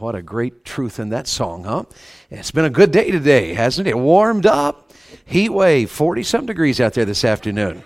What a great truth in that song, huh? It's been a good day today, hasn't it? Warmed up, heat wave, 40 some degrees out there this afternoon.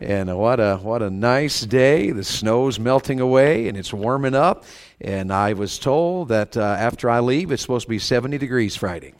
And what a what a nice day. The snow's melting away and it's warming up. And I was told that uh, after I leave, it's supposed to be 70 degrees Friday.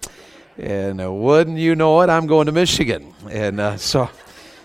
And uh, wouldn't you know it, I'm going to Michigan. And uh, so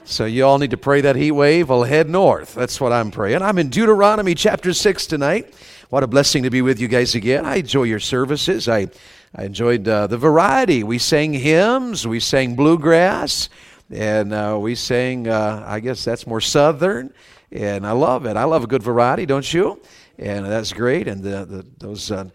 so you all need to pray that heat wave will head north. That's what I'm praying. I'm in Deuteronomy chapter 6 tonight. What a blessing to be with you guys again. I enjoy your services. I, I enjoyed uh, the variety. We sang hymns, we sang bluegrass, and uh, we sang, uh, I guess that's more southern. And I love it. I love a good variety, don't you? And that's great. And the, the, those uh,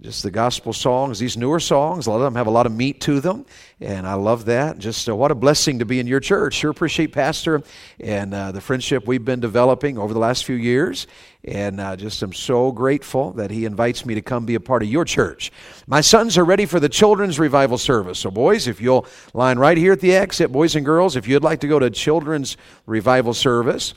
just the gospel songs, these newer songs, a lot of them have a lot of meat to them, and I love that. Just uh, what a blessing to be in your church. Sure appreciate Pastor and uh, the friendship we've been developing over the last few years, and uh, just am so grateful that he invites me to come be a part of your church. My sons are ready for the children's revival service. So, boys, if you'll line right here at the exit, boys and girls, if you'd like to go to children's revival service,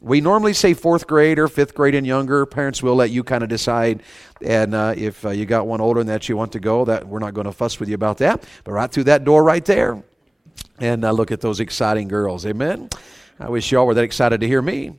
we normally say fourth grade or fifth grade and younger. Parents will let you kind of decide. And uh, if uh, you got one older than that you want to go, that we're not going to fuss with you about that. But right through that door right there, and uh, look at those exciting girls. Amen. I wish y'all were that excited to hear me.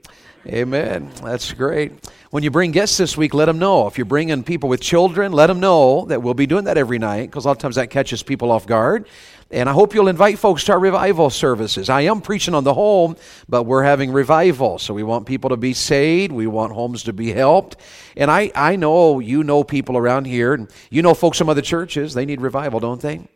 Amen. That's great. When you bring guests this week, let them know. If you're bringing people with children, let them know that we'll be doing that every night because a lot of times that catches people off guard. And I hope you'll invite folks to our revival services. I am preaching on the home, but we're having revival. So we want people to be saved. We want homes to be helped. And I, I know you know people around here, and you know folks from other churches. They need revival, don't they?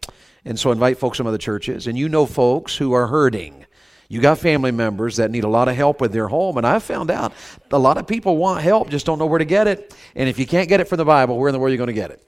And so invite folks from other churches. And you know folks who are hurting. You got family members that need a lot of help with their home, and I've found out a lot of people want help, just don't know where to get it. And if you can't get it from the Bible, where in the world are you going to get it?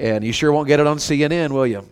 And you sure won't get it on CNN, will you?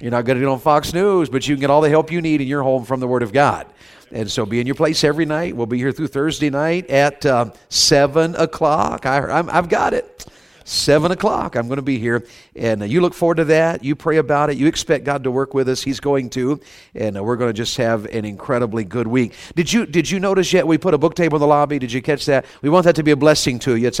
You're not going to get it on Fox News, but you can get all the help you need in your home from the Word of God. And so be in your place every night. We'll be here through Thursday night at uh, 7 o'clock. I, have got it. 7 o'clock. I'm going to be here. And uh, you look forward to that. You pray about it. You expect God to work with us. He's going to. And uh, we're going to just have an incredibly good week. Did you, did you notice yet we put a book table in the lobby? Did you catch that? We want that to be a blessing to you. It's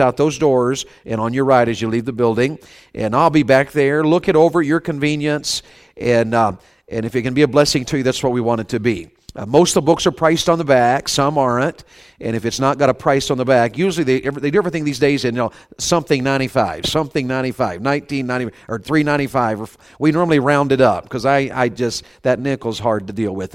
out those doors and on your right as you leave the building. And I'll be back there. Look it over at your convenience. And, uh, and if it can be a blessing to you, that's what we want it to be. Uh, most of the books are priced on the back, some aren't. And if it's not got a price on the back, usually they, they do everything these days in you know, something 95, something 95, 1990 or 395. we normally round it up because I, I just, that nickel's hard to deal with,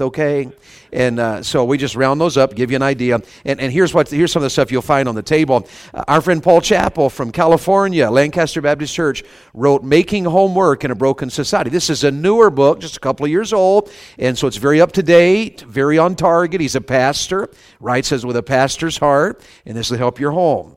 okay? And uh, so we just round those up, give you an idea. And, and here's, what, here's some of the stuff you'll find on the table. Uh, our friend Paul Chappell from California, Lancaster Baptist Church, wrote Making Homework in a Broken Society. This is a newer book, just a couple of years old. And so it's very up to date, very on target. He's a pastor, writes as with a pastor's heart, and this will help your home.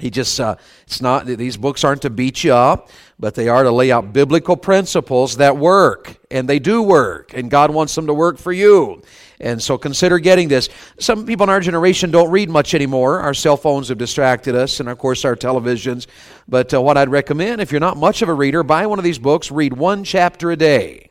He just, uh, it's not, these books aren't to beat you up, but they are to lay out biblical principles that work, and they do work, and God wants them to work for you. And so consider getting this. Some people in our generation don't read much anymore. Our cell phones have distracted us, and of course, our televisions. But uh, what I'd recommend, if you're not much of a reader, buy one of these books, read one chapter a day.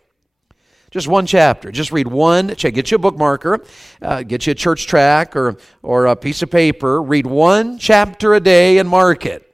Just one chapter. Just read one. Get you a bookmarker, uh, get you a church track or, or a piece of paper. Read one chapter a day and mark it.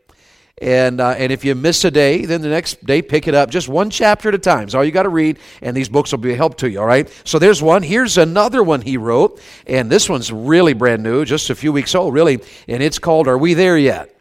And, uh, and if you miss a day, then the next day pick it up. Just one chapter at a time. It's all you got to read, and these books will be a help to you, all right? So there's one. Here's another one he wrote, and this one's really brand new, just a few weeks old, really, and it's called Are We There Yet?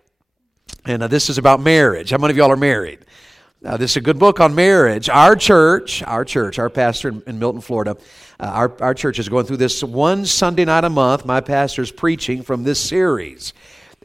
And uh, this is about marriage. How many of y'all are married? Now, this is a good book on marriage. Our church, our church, our pastor in, in Milton, Florida, uh, our, our church is going through this one Sunday night a month. My pastor's preaching from this series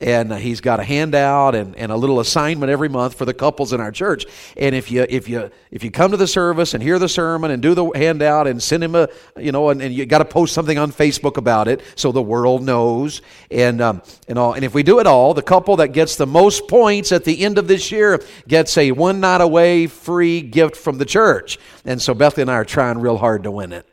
and he's got a handout and, and a little assignment every month for the couples in our church. And if you if you if you come to the service and hear the sermon and do the handout and send him a you know and, and you got to post something on Facebook about it so the world knows and um, and all. And if we do it all, the couple that gets the most points at the end of this year gets a one night away free gift from the church. And so Bethany and I are trying real hard to win it.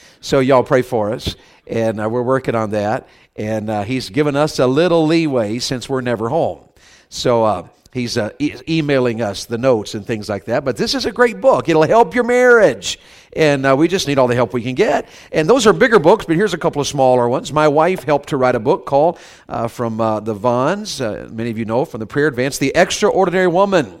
So y'all pray for us, and uh, we're working on that and uh, he's given us a little leeway since we're never home. So uh, he's uh, e- emailing us the notes and things like that. But this is a great book. It'll help your marriage. And uh, we just need all the help we can get. And those are bigger books, but here's a couple of smaller ones. My wife helped to write a book called, uh, from uh, the Vaughns, many of you know from the Prayer Advance, The Extraordinary Woman.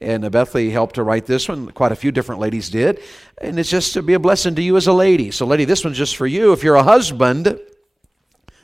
And uh, Bethany helped to write this one. Quite a few different ladies did. And it's just to be a blessing to you as a lady. So, lady, this one's just for you. If you're a husband,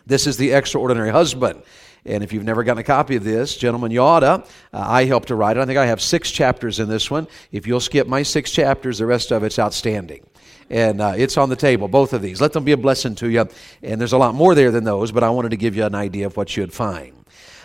this is the extraordinary husband. And if you've never gotten a copy of this, gentlemen, you oughta. Uh, I helped to write it. I think I have six chapters in this one. If you'll skip my six chapters, the rest of it's outstanding. And uh, it's on the table, both of these. Let them be a blessing to you. And there's a lot more there than those, but I wanted to give you an idea of what you'd find.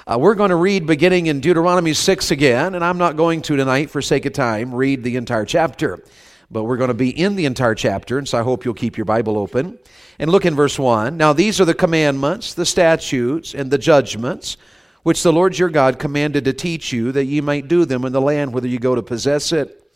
Uh, we're going to read beginning in Deuteronomy 6 again, and I'm not going to tonight, for sake of time, read the entire chapter. But we're going to be in the entire chapter, and so I hope you'll keep your Bible open. And look in verse 1. Now these are the commandments, the statutes, and the judgments which the Lord your God commanded to teach you, that ye might do them in the land whither you go to possess it.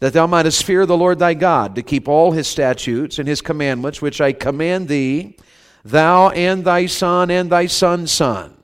That thou mightest fear the Lord thy God, to keep all his statutes and his commandments, which I command thee, thou and thy son and thy son's son.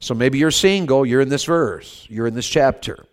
So maybe you're single, you're in this verse, you're in this chapter.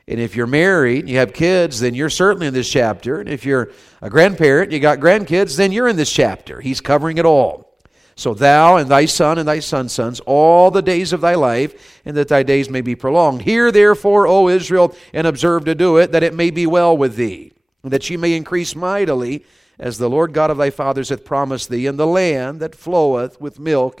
And if you're married, and you have kids, then you're certainly in this chapter. And if you're a grandparent, and you got grandkids, then you're in this chapter. He's covering it all. So thou and thy son and thy son's sons, all the days of thy life, and that thy days may be prolonged. Hear therefore, O Israel, and observe to do it, that it may be well with thee, and that ye may increase mightily, as the Lord God of thy fathers hath promised thee, in the land that floweth with milk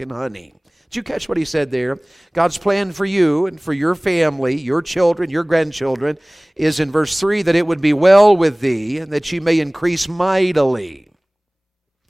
and honey. Did you catch what he said there? God's plan for you and for your family, your children, your grandchildren, is in verse 3 that it would be well with thee and that you may increase mightily.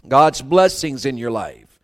God's blessings in your life.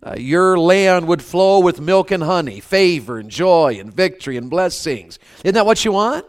Uh, your land would flow with milk and honey, favor and joy and victory and blessings. Isn't that what you want?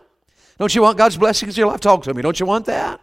Don't you want God's blessings in your life? Talk to me. Don't you want that?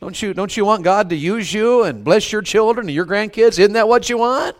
Don't you, don't you want God to use you and bless your children and your grandkids? Isn't that what you want?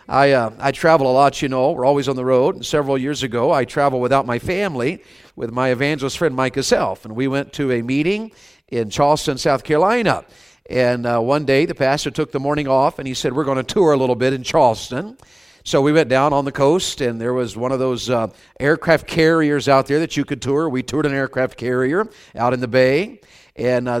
I, uh, I travel a lot, you know. We're always on the road. And several years ago, I traveled without my family with my evangelist friend Mike Self. And we went to a meeting in Charleston, South Carolina. And uh, one day, the pastor took the morning off and he said, We're going to tour a little bit in Charleston. So we went down on the coast, and there was one of those uh, aircraft carriers out there that you could tour. We toured an aircraft carrier out in the bay. And uh,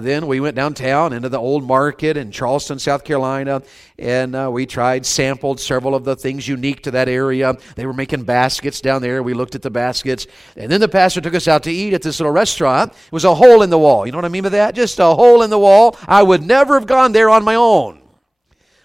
then we went downtown into the old market in Charleston, South Carolina, and uh, we tried, sampled several of the things unique to that area. They were making baskets down there. We looked at the baskets. And then the pastor took us out to eat at this little restaurant. It was a hole in the wall. You know what I mean by that? Just a hole in the wall. I would never have gone there on my own.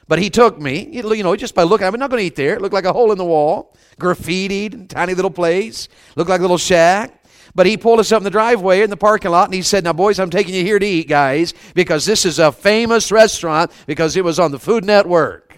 But he took me, you know, just by looking. I'm not going to eat there. It looked like a hole in the wall, graffitied, tiny little place, looked like a little shack. But he pulled us up in the driveway in the parking lot and he said, Now, boys, I'm taking you here to eat, guys, because this is a famous restaurant because it was on the Food Network.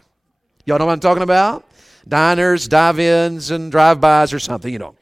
Y'all know what I'm talking about? Diners, dive ins, and drive bys or something, you know,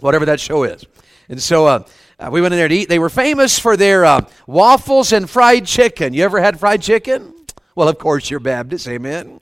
whatever that show is. And so uh, uh, we went in there to eat. They were famous for their uh, waffles and fried chicken. You ever had fried chicken? Well, of course, you're Baptist, amen.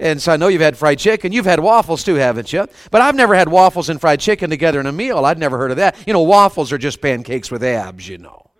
And so I know you've had fried chicken. You've had waffles too, haven't you? But I've never had waffles and fried chicken together in a meal. I'd never heard of that. You know, waffles are just pancakes with abs, you know.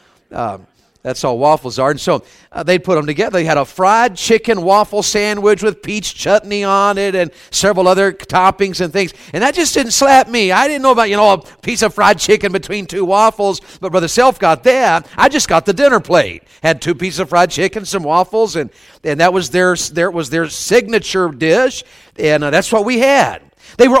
Um, that's all waffles are. And so uh, they'd put them together. They had a fried chicken waffle sandwich with peach chutney on it and several other toppings and things. And that just didn't slap me. I didn't know about, you know, a piece of fried chicken between two waffles, but Brother Self got that. I just got the dinner plate. Had two pieces of fried chicken, some waffles, and, and that was their, their, was their signature dish. And uh, that's what we had. They were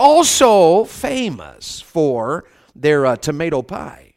also famous for their uh, tomato pie.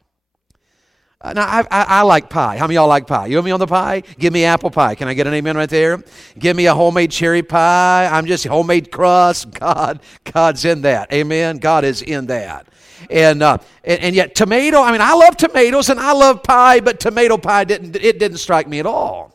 Uh, now, I, I, I, like pie. How many y'all like pie? You want me on the pie? Give me apple pie. Can I get an amen right there? Give me a homemade cherry pie. I'm just homemade crust. God, God's in that. Amen. God is in that. And, uh, and, and yet tomato. I mean, I love tomatoes and I love pie, but tomato pie didn't. It didn't strike me at all.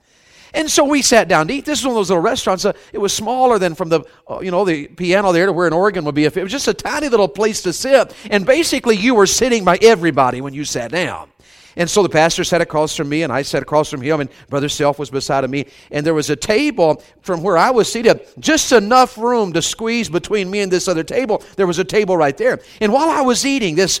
And so we sat down to eat. This is one of those little restaurants. Uh, it was smaller than from the, uh, you know, the piano there to where an organ would be. If it was just a tiny little place to sit. And basically, you were sitting by everybody when you sat down. And so the pastor sat across from me, and I sat across from him, and Brother Self was beside of me. And there was a table from where I was seated, just enough room to squeeze between me and this other table. There was a table right there. And while I was eating, this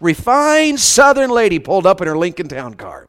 refined southern lady pulled up in her Lincoln Town car.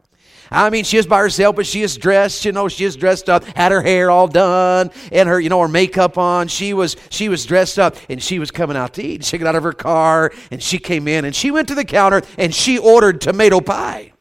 I mean, she is by herself, but she is dressed, you know, she is dressed up, had her hair all done, and her, you know, her makeup on. She was, she was dressed up, and she was coming out to eat. She got out of her car, and she came in, and she went to the counter, and she ordered tomato pie.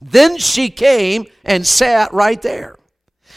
Then she came and sat right there.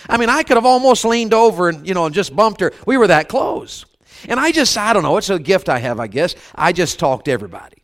I mean, I could have almost leaned over and, you know, and just bumped her. We were that close. And I just, I don't know, it's a gift I have, I guess. I just talk to everybody.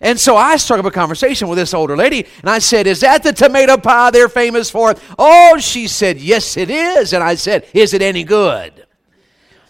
And so I struck up a conversation with this older lady, and I said, Is that the tomato pie they're famous for? Oh, she said, Yes, it is. And I said, Is it any good?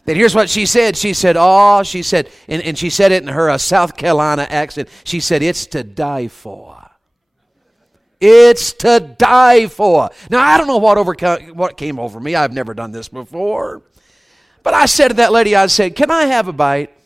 Then here's what she said. She said, Oh, she said, and, and she said it in her uh, South Carolina accent. She said, It's to die for. It's to die for. Now, I don't know what, over, what came over me. I've never done this before. But I said to that lady, I said, Can I have a bite?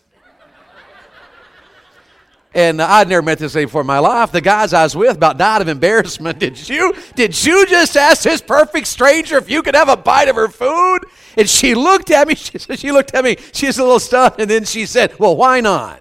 And I'd never met this lady before in my life. The guys I was with about died of embarrassment. Did you, did you just ask this perfect stranger if you could have a bite of her food? And she looked at me. She, she looked at me. She's a little stunned. And then she said, Well, why not?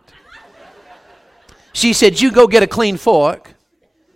She said, You go get a clean fork,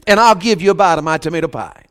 and I'll give you a bite of my tomato pie.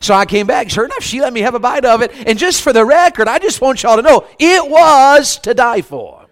So I came back. Sure enough, she let me have a bite of it. And just for the record, I just want y'all to know it was to die for.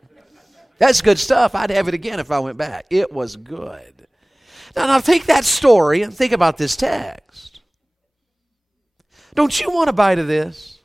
That's good stuff. I'd have it again if I went back. It was good. Now, now take that story and think about this text. Don't you want a bite of this?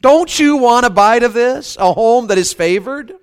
Don't you want a bite of this? A home that is favored?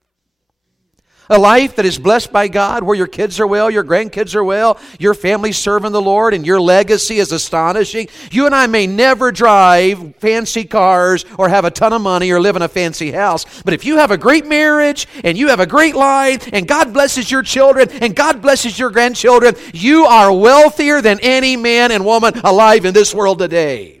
A life that is blessed by God, where your kids are well, your grandkids are well, your family's serving the Lord, and your legacy is astonishing. You and I may never drive fancy cars or have a ton of money or live in a fancy house, but if you have a great marriage and you have a great life, and God blesses your children and God blesses your grandchildren, you are wealthier than any man and woman alive in this world today.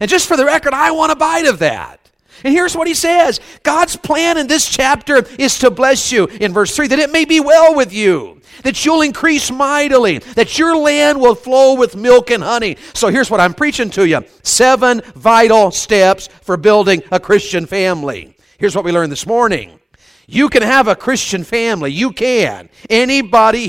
And just for the record, I want a bite of that. And here's what he says God's plan in this chapter is to bless you, in verse 3, that it may be well with you, that you'll increase mightily, that your land will flow with milk and honey. So here's what I'm preaching to you seven vital steps for building a Christian family. Here's what we learned this morning. You can have a Christian family. You can. Anybody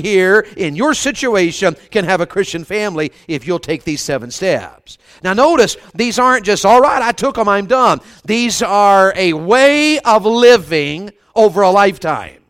here in your situation can have a Christian family if you'll take these seven steps. Now, notice these aren't just, all right, I took them, I'm done. These are a way of living over a lifetime.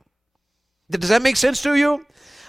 Does that make sense to you?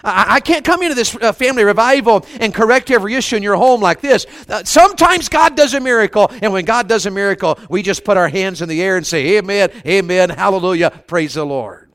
I can't come into this uh, family revival and correct every issue in your home like this. Uh, sometimes God does a miracle, and when God does a miracle, we just put our hands in the air and say, Amen, Amen, Hallelujah, praise the Lord.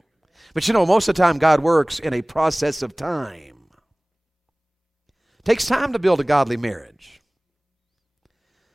But you know, most of the time, God works in a process of time. It takes time to build a godly marriage.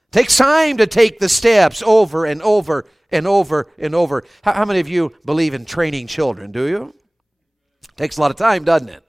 It takes time to take the steps over and over and over and over. How, many of you believe in training children? Do you? Takes a lot of time, doesn't it?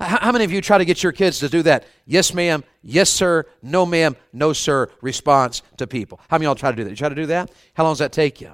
How many of you try to get your kids to do that? Yes, ma'am. Yes, sir. No, ma'am. No, sir. Response to people. How many of y'all try to do that? You try to do that? How long does that take you?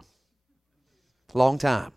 Long time.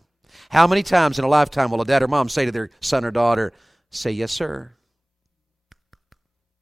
How many times in a lifetime will a dad or mom say to their son or daughter, say yes, sir?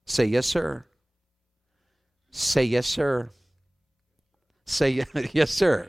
Say yes, sir. Say yes, sir. Say yes, sir.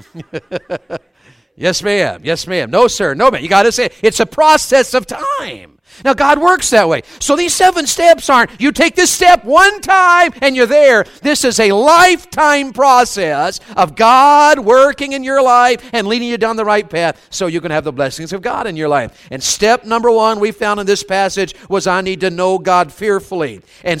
yes, ma'am. Yes, ma'am. No, sir. No, ma'am. You got to say it. it's a process of time. Now, God works that way. So these seven steps aren't you take this step one time and you're there. This is a lifetime process of God working in your life and leading you down the right path so you can have the blessings of God in your life. And step number one we found in this passage was I need to know God fearfully. And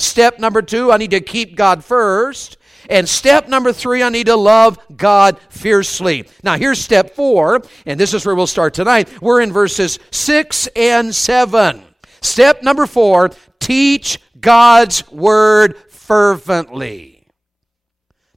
step number two, I need to keep God first. And step number three, I need to love God fiercely. Now, here's step four, and this is where we'll start tonight. We're in verses six and seven. Step number four teach God's word fervently.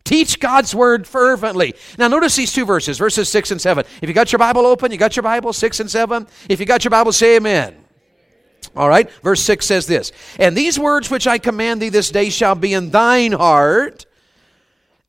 Teach God's word fervently. Now, notice these two verses, verses 6 and 7. If you got your Bible open, you got your Bible, 6 and 7. If you got your Bible, say amen. All right, verse 6 says this And these words which I command thee this day shall be in thine heart,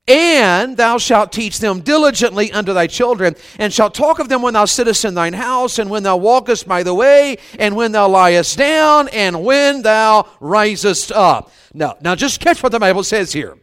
and thou shalt teach them diligently unto thy children, and shalt talk of them when thou sittest in thine house, and when thou walkest by the way, and when thou liest down, and when thou risest up. Now, now just catch what the Bible says here.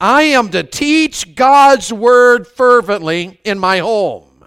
I am to teach God's word fervently in my home.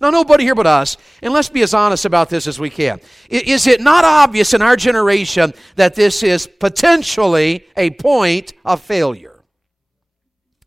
Now, nobody here but us, and let's be as honest about this as we can. Is it not obvious in our generation that this is potentially a point of failure?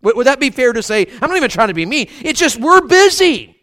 Would that be fair to say? I'm not even trying to be mean. It's just we're busy.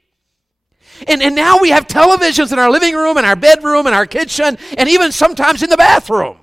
And, and now we have televisions in our living room, in our bedroom, in our kitchen, and even sometimes in the bathroom.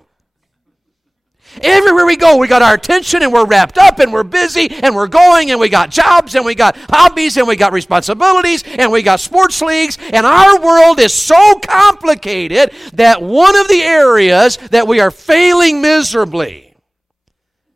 Everywhere we go, we got our attention and we're wrapped up and we're busy and we're going and we got jobs and we got hobbies and we got responsibilities and we got sports leagues. And our world is so complicated that one of the areas that we are failing miserably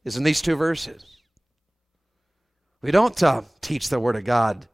is in these two verses. We don't uh, teach the Word of God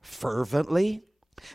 fervently.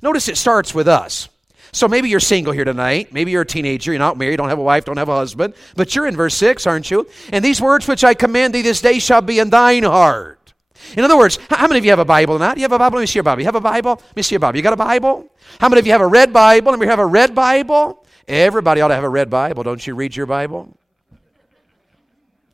Notice it starts with us. So maybe you're single here tonight. Maybe you're a teenager. You're not married, don't have a wife, don't have a husband. But you're in verse 6, aren't you? And these words which I command thee this day shall be in thine heart. In other words, how many of you have a Bible or not? You have a Bible? Let me see your Bible. You have a Bible? Let me see your Bible. You got a Bible? How many of you have a red Bible? Let me have a red Bible. Everybody ought to have a red Bible. Don't you read your Bible?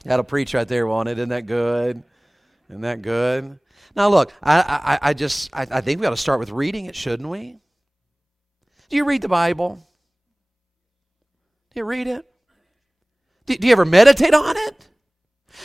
That'll preach right there, won't it? Isn't that good? Isn't that good? Now, look, I, I, I just I, I think we ought to start with reading it, shouldn't we? Do you read the Bible? Do you read it? Do, do you ever meditate on it?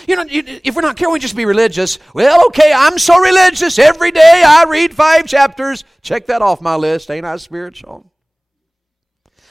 You know, if we're not careful, we just be religious. Well, okay, I'm so religious. Every day I read five chapters. Check that off my list. Ain't I spiritual?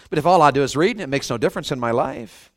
But if all I do is read and it makes no difference in my life,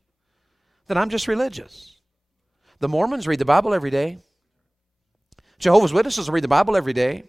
then I'm just religious. The Mormons read the Bible every day. Jehovah's Witnesses read the Bible every day.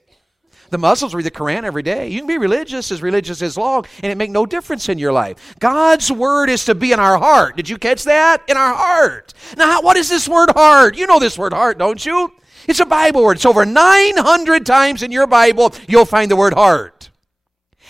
The Muslims read the Quran every day. You can be religious as religious as long, and it make no difference in your life. God's word is to be in our heart. Did you catch that? In our heart. Now, what is this word heart? You know this word heart, don't you? It's a Bible word. It's over 900 times in your Bible you'll find the word heart.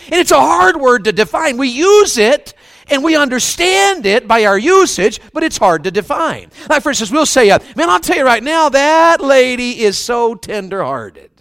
And it's a hard word to define. We use it and we understand it by our usage, but it's hard to define. Like, for instance, we'll say, uh, Man, I'll tell you right now, that lady is so tenderhearted.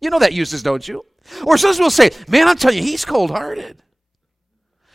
You know that uses, don't you? Or sometimes we'll say, man, I'll tell you, he's cold hearted.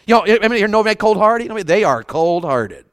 You know, I mean, you know cold hearted? I mean, they are cold hearted.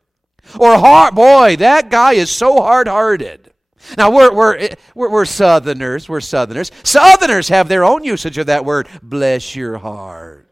Or hard, boy, that guy is so hard hearted. Now, we're, we're, we're, we're Southerners. We're Southerners. Southerners have their own usage of that word, bless your heart.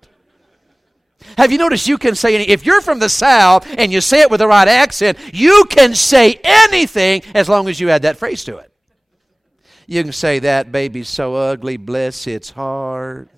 Have you noticed you can say, any, if you're from the South and you say it with the right accent, you can say anything as long as you add that phrase to it. You can say, That baby's so ugly, bless its heart.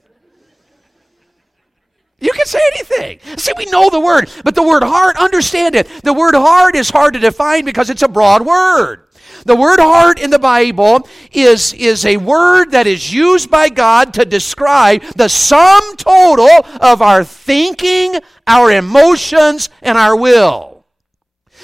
You can say anything. See, we know the word, but the word heart, understand it. The word heart is hard to define because it's a broad word. The word heart in the Bible is, is a word that is used by God to describe the sum total of our thinking, our emotions, and our will.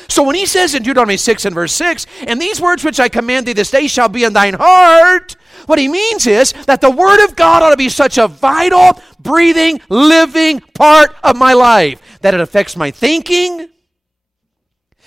So when he says in Deuteronomy 6 and verse 6, and these words which I command thee this day shall be in thine heart, what he means is that the word of God ought to be such a vital, breathing, living part of my life that it affects my thinking,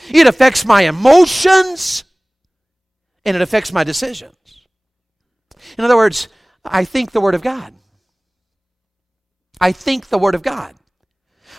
it affects my emotions, and it affects my decisions. In other words, I think the word of God. I think the word of God.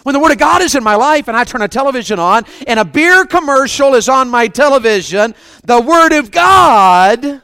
When the Word of God is in my life and I turn a television on and a beer commercial is on my television, the Word of God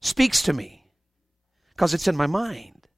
speaks to me because it's in my mind.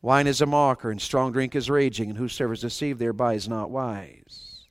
Wine is a mocker and strong drink is raging, and whosoever is deceived thereby is not wise.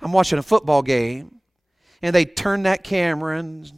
I'm watching a football game, and they turn that camera and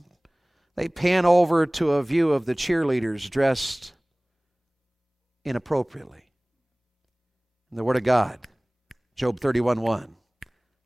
they pan over to a view of the cheerleaders dressed inappropriately in the Word of God. Job 31 1.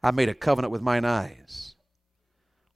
I made a covenant with mine eyes.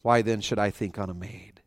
Why then should I think on a maid?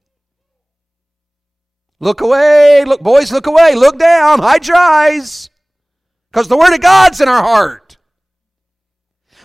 Look away, look, boys, look away, look down, hide your eyes. Because the Word of God's in our heart.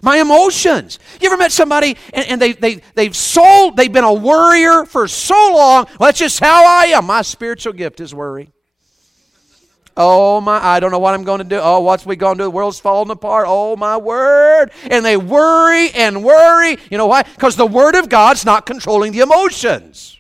My emotions. You ever met somebody and, and they, they, they've sold, they've been a worrier for so long? Well, that's just how I am. My spiritual gift is worry. Oh my, I don't know what I'm going to do. Oh, what's we going to do? The world's falling apart. Oh my word. And they worry and worry. You know why? Because the word of God's not controlling the emotions.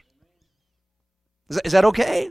Is that, is that okay?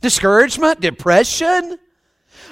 Discouragement, depression,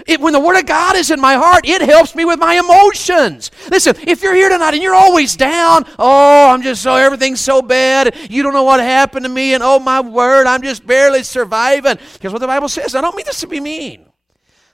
it, when the Word of God is in my heart, it helps me with my emotions. Listen, if you're here tonight and you're always down, oh, I'm just so, everything's so bad, you don't know what happened to me, and oh, my word, I'm just barely surviving. Here's what the Bible says. I don't mean this to be mean.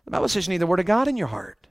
The Bible says you need the Word of God in your heart.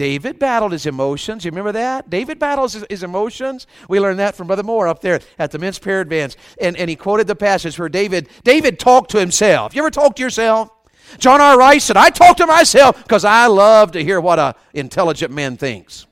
David battled his emotions. You remember that? David battles his, his, emotions. We learned that from Brother Moore up there at the men's prayer advance. And, and he quoted the passage where David, David talked to himself. You ever talk to yourself? John R. Rice said, I talk to myself because I love to hear what an intelligent man thinks.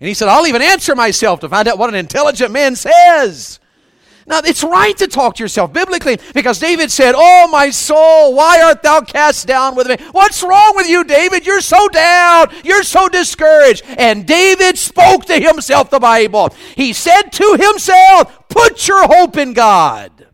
And he said, I'll even answer myself to find out what an intelligent man says. Now, it's right to talk to yourself biblically because David said, Oh, my soul, why art thou cast down with me? What's wrong with you, David? You're so down. You're so discouraged. And David spoke to himself the Bible. He said to himself, Put your hope in God.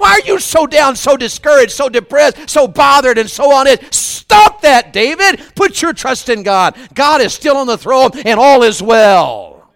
Why are you so down, so discouraged, so depressed, so bothered, and so on it? Stop that, David. Put your trust in God. God is still on the throne, and all is well.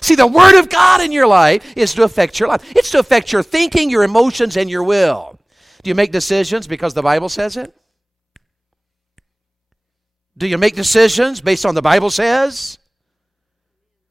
See, the Word of God in your life is to affect your life. It's to affect your thinking, your emotions, and your will. Do you make decisions because the Bible says it? Do you make decisions based on the Bible says?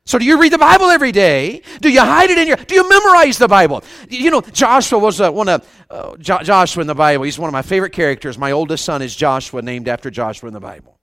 So do you read the Bible every day? Do you hide it in your? Do you memorize the Bible? You know, Joshua was uh, one of uh, jo- Joshua in the Bible. He's one of my favorite characters. My oldest son is Joshua, named after Joshua in the Bible.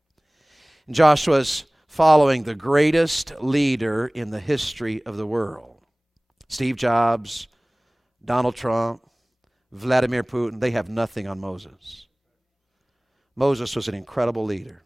And Joshua's following the greatest leader in the history of the world. Steve Jobs, Donald Trump, Vladimir Putin, they have nothing on Moses. Moses was an incredible leader,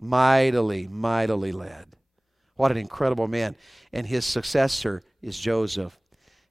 mightily, mightily led. What an incredible man. And his successor is Joseph.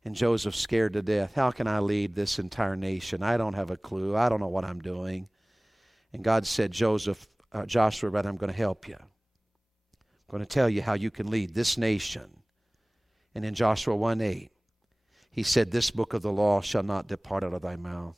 And Joseph's scared to death. How can I lead this entire nation? I don't have a clue. I don't know what I'm doing. And God said, Joseph, uh, Joshua, but I'm going to help you. I'm going to tell you how you can lead this nation. And in Joshua 1 8, he said, This book of the law shall not depart out of thy mouth,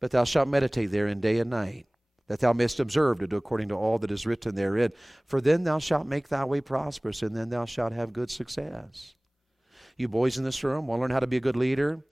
but thou shalt meditate therein day and night that thou mayest observe to do according to all that is written therein. For then thou shalt make thy way prosperous, and then thou shalt have good success. You boys in this room want to learn how to be a good leader?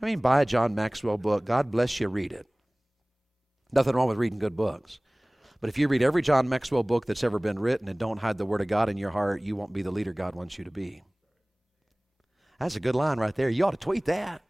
I mean, buy a John Maxwell book. God bless you, read it. Nothing wrong with reading good books. But if you read every John Maxwell book that's ever been written and don't hide the Word of God in your heart, you won't be the leader God wants you to be. That's a good line right there. You ought to tweet that.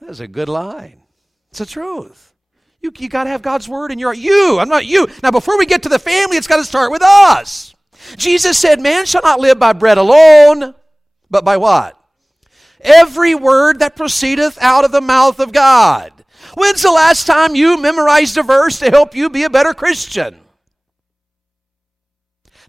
That's a good line. It's the truth. You, you got to have God's word in your you. I'm not you. Now, before we get to the family, it's got to start with us. Jesus said, Man shall not live by bread alone, but by what? Every word that proceedeth out of the mouth of God. When's the last time you memorized a verse to help you be a better Christian?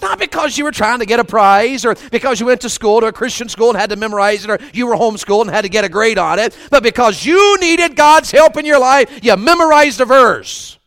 Not because you were trying to get a prize or because you went to school to a Christian school and had to memorize it or you were homeschooled and had to get a grade on it, but because you needed God's help in your life, you memorized a verse.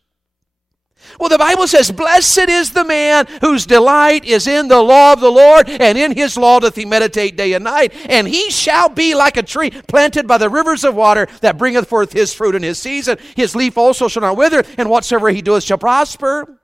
Well, the Bible says, Blessed is the man whose delight is in the law of the Lord, and in his law doth he meditate day and night. And he shall be like a tree planted by the rivers of water that bringeth forth his fruit in his season. His leaf also shall not wither, and whatsoever he doeth shall prosper.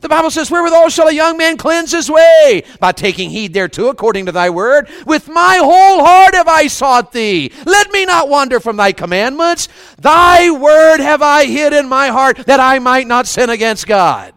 The Bible says, Wherewithal shall a young man cleanse his way? By taking heed thereto, according to thy word. With my whole heart have I sought thee. Let me not wander from thy commandments. Thy word have I hid in my heart, that I might not sin against God.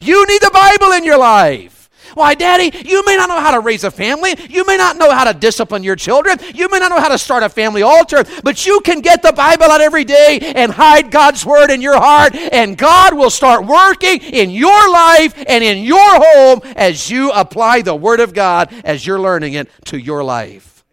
You need the Bible in your life. Why, Daddy, you may not know how to raise a family. You may not know how to discipline your children. You may not know how to start a family altar, but you can get the Bible out every day and hide God's Word in your heart, and God will start working in your life and in your home as you apply the Word of God as you're learning it to your life.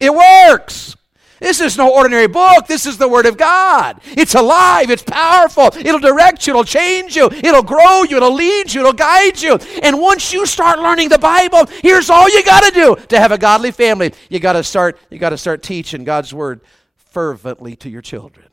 It works. This is no ordinary book. This is the Word of God. It's alive. It's powerful. It'll direct you. It'll change you. It'll grow you. It'll lead you. It'll guide you. And once you start learning the Bible, here's all you got to do to have a godly family. You got to start. You got to start teaching God's Word fervently to your children.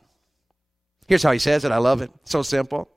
Here's how He says it. I love it. So simple.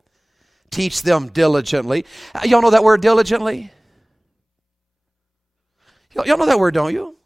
Teach them diligently. Uh, y'all know that word diligently? Y'all know that word, don't you?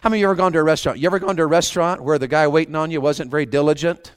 How many of you ever gone to a restaurant? You ever gone to a restaurant where the guy waiting on you wasn't very diligent?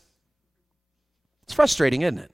It's frustrating, isn't it?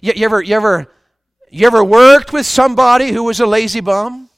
You, you, ever, you, ever, you ever worked with somebody who was a lazy bum?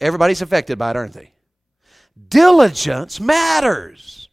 Everybody's affected by it, aren't they? Diligence matters.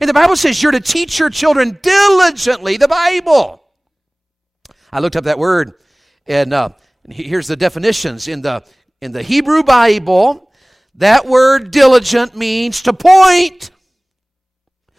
And the Bible says you're to teach your children diligently the Bible. I looked up that word, and uh, here's the definitions in the in the Hebrew Bible. That word diligent means to point.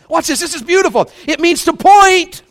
Watch this, this is beautiful. It means to point.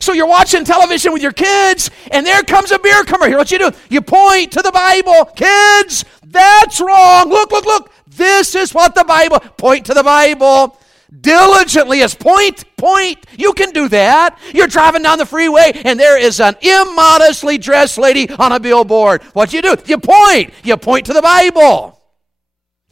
So you're watching television with your kids, and there comes a beer comer. Here, what you do? You point to the Bible. Kids, that's wrong. Look, look, look. This is what the Bible, point to the Bible. diligently is point, point. You can do that. You're driving down the freeway and there is an immodestly dressed lady on a billboard. What you do? You point. You point to the Bible.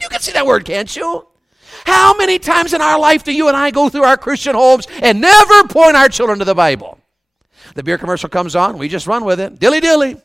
You can see that word, can't you? How many times in our life do you and I go through our Christian homes and never point our children to the Bible? The beer commercial comes on, we just run with it. Dilly dilly.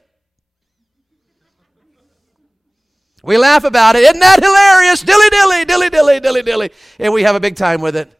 We laugh about it. Isn't that hilarious? Dilly dilly, dilly dilly, dilly dilly. And we have a big time with it.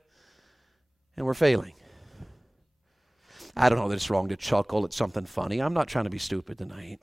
And we're failing. I don't know that it's wrong to chuckle at something funny. I'm not trying to be stupid tonight.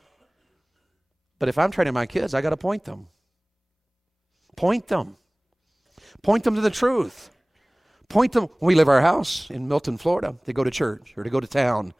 But if I'm training my kids, I got to point them. Point them. Point them to the truth. Point them. When we leave our house in Milton, Florida, to go to church or to go to town,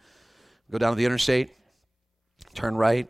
go down to the interstate, turn right,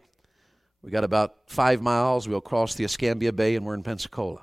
we got about five miles. We'll cross the Escambia Bay and we're in Pensacola.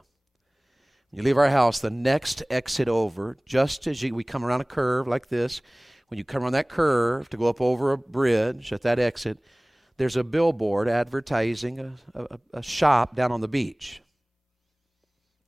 You leave our house, the next exit over, just as you, we come around a curve like this, when you come around that curve to go up over a bridge at that exit, there's a billboard advertising a, a, a shop down on the beach.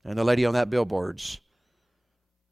And the lady on that billboard's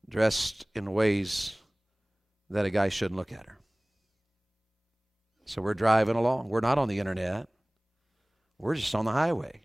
dressed in ways that a guy shouldn't look at her. So we're driving along. We're not on the internet. We're just on the highway.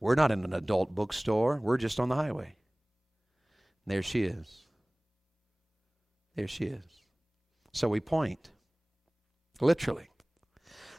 We're not in an adult bookstore. We're just on the highway. And there she is. There she is. So we point. Literally.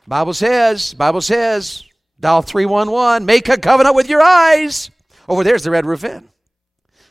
Bible says, Bible says, dial 311, make a covenant with your eyes. Over there's the red roof inn.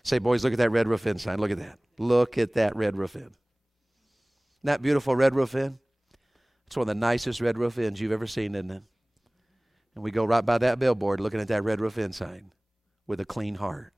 Say, boys, look at that red roof inn sign. Look at that. Look at that red roof inn. That beautiful red roof inn? It's one of the nicest red roof inns you've ever seen, isn't it? And we go right by that billboard looking at that red roof inn sign with a clean heart.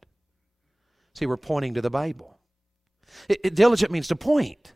See, we're pointing to the Bible. It, it, diligent means to point.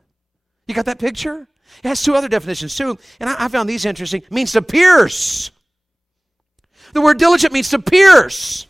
You got that picture? It has two other definitions too, and I, I found these interesting. It means to pierce. The word diligent means to pierce.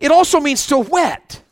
It also means to whet.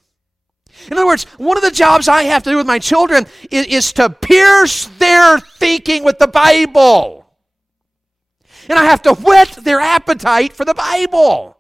In other words, one of the jobs I have to do with my children is, is to pierce their thinking with the Bible and I have to whet their appetite for the Bible.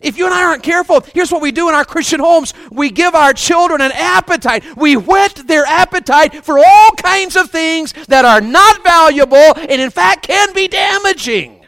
If you and I aren't careful, here's what we do in our Christian homes we give our children an appetite. We whet their appetite for all kinds of things that are not valuable and, in fact, can be damaging.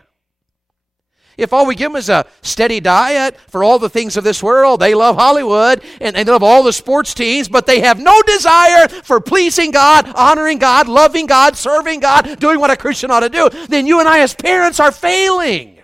If all we give them is a steady diet for all the things of this world, they love Hollywood and, they love all the sports teams, but they have no desire for pleasing God, honoring God, loving God, serving God, doing what a Christian ought to do, then you and I as parents are failing.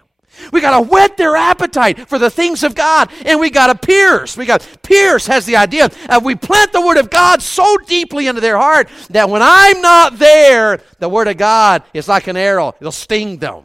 We got to whet their appetite for the things of God, and we got to pierce. We got pierce has the idea of we plant the word of God so deeply into their heart that when I'm not there, the word of God is like an arrow; it'll sting them.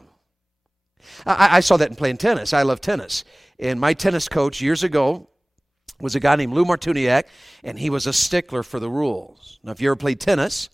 I, I saw that in playing tennis. I love tennis. And my tennis coach years ago was a guy named Lou Martuniak, and he was a stickler for the rules. Now, if you ever played tennis,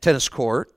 tennis court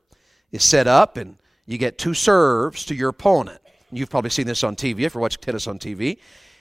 is set up, and you get two serves to your opponent. You've probably seen this on TV if you're watching tennis on TV.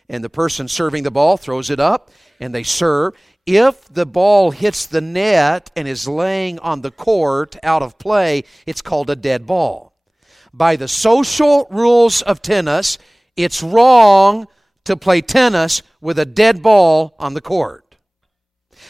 And the person serving the ball throws it up, and they serve. If the ball hits the net and is laying on the court out of play, it's called a dead ball by the social rules of tennis, it's wrong to play tennis with a dead ball on the court.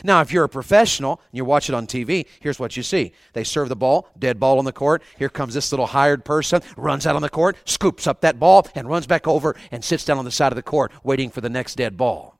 Now, if you're a professional and you watch it on TV, here's what you see. They serve the ball, dead ball on the court. Here comes this little hired person, runs out on the court, scoops up that ball, and runs back over and sits down on the side of the court waiting for the next dead ball.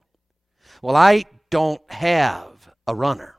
Well, I don't have a runner.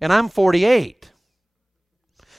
And I'm 48.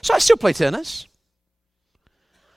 So I still play tennis.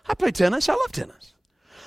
I play tennis. I love tennis.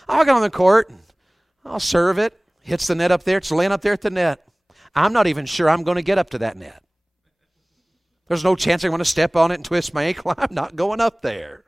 I'll get on the court. I'll serve it. Hits the net up there. It's laying up there at the net. I'm not even sure I'm going to get up to that net. There's no chance I'm going to step on it and twist my ankle. I'm not going up there.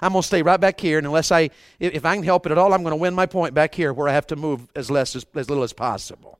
I'm going to stay right back here, and unless I, if I can help it at all, I'm going to win my point back here where I have to move as less as, as little as possible.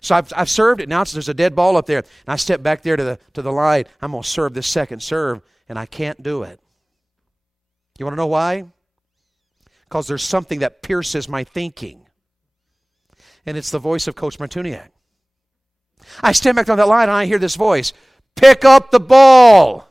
So I've, I've served it. Now there's a dead ball up there, and I step back there to the to the line. I'm going to serve this second serve, and I can't do it. You want to know why? Because there's something that pierces my thinking. And it's the voice of Coach Martuniak. I stand back on that line and I hear this voice pick up the ball.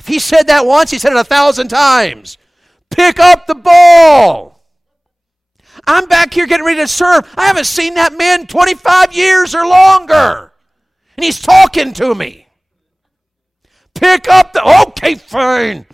If he said that once, he said it a thousand times. Pick up the ball. I'm back here getting ready to serve. I haven't seen that man 25 years or longer. And he's talking to me. Pick up the, okay, fine.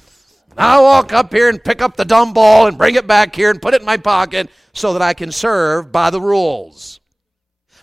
I walk up here and pick up the dumb ball and bring it back here and put it in my pocket so that I can serve by the rules.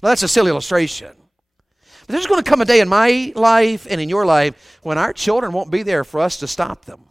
Now, that's a silly illustration. But there's going to come a day in my life and in your life when our children won't be there for us to stop them.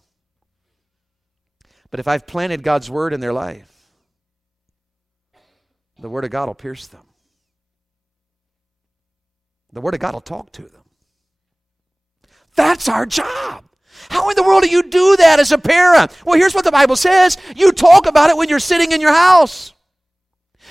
But if I've planted God's word in their life, the word of God will pierce them. The word of God will talk to them. That's our job. How in the world do you do that as a parent? Well, here's what the Bible says you talk about it when you're sitting in your house,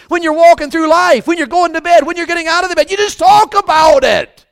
when you're walking through life, when you're going to bed, when you're getting out of the bed. You just talk about it.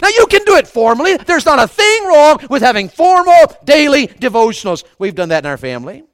Now, you can do it formally. There's not a thing wrong with having formal daily devotionals. We've done that in our family.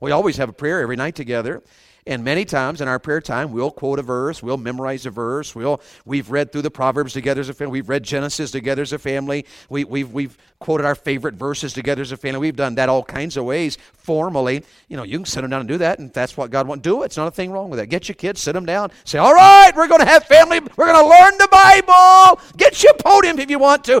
We always have a prayer every night together. And many times in our prayer time, we'll quote a verse, we'll memorize a verse, we'll, we've read through the Proverbs together as a family, we've read Genesis together as a family, we, we've, we've quoted our favorite verses together as a family. We've done that all kinds of ways formally. You know, you can sit them down and do that, and that's what God wants. Do it. It's not a thing wrong with that. Get your kids, sit them down, say, All right, we're going to have family, we're going to learn the Bible. Get your podium if you want to.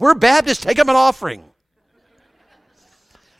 We're Baptists, take them an offering.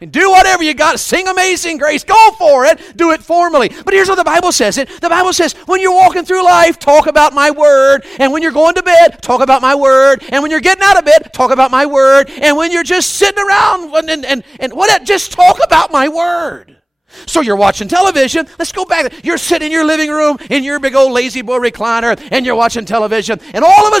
And do whatever you got. Sing Amazing Grace. Go for it. Do it formally. But here's what the Bible says it. The Bible says, when you're walking through life, talk about my word. And when you're going to bed, talk about my word. And when you're getting out of bed, talk about my word. And when you're just sitting around and, and, and, and what, just talk about my word. So you're watching television. Let's go back. You're sitting in your living room in your big old La-Z-Boy recliner and you're watching television. And all of a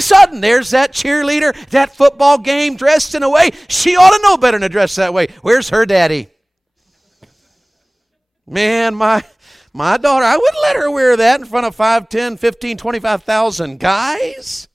sudden, there's that cheerleader, that football game dressed in a way. She ought to know better than to dress that way. Where's her daddy? Man, my my daughter, I wouldn't let her wear that in front of 5, 10, 15, 25,000 guys.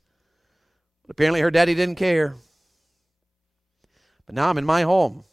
But apparently her daddy didn't care. But now I'm in my home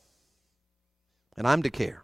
and I'm to care.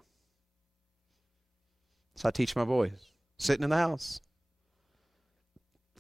So I teach my boys sitting in the house.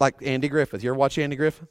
Like Andy Griffith. You ever watch Andy Griffith?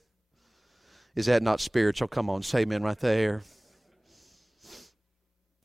Is that not spiritual? Come on, say amen right there.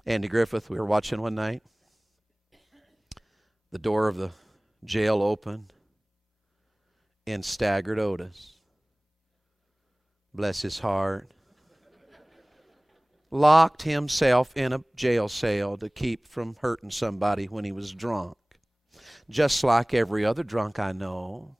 Andy Griffith, we were watching one night. The door of the jail opened, and staggered Otis. Bless his heart. Locked himself in a jail cell to keep from hurting somebody when he was drunk just like every other drunk I know.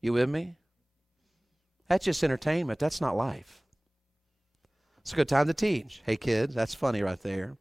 You with me? That's just entertainment. That's not life. It's a good time to teach. Hey, kids, that's funny right there.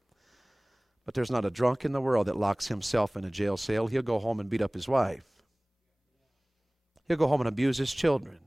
But there's not a drunk in the world that locks himself in a jail cell. He'll go home and beat up his wife. He'll go home and abuse his children.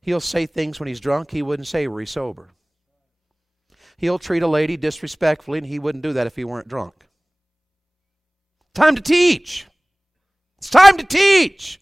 He'll say things when he's drunk he wouldn't say were he sober. He'll treat a lady disrespectfully, and he wouldn't do that if he weren't drunk. Time to teach. It's time to teach.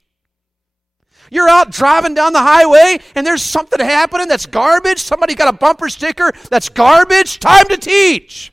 You're out driving down the highway and there's something happening that's garbage. Somebody got a bumper sticker that's garbage. Time to teach.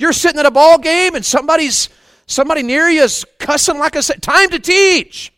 You're sitting at a ball game and somebody's somebody near you is cussing like I said. Time to teach.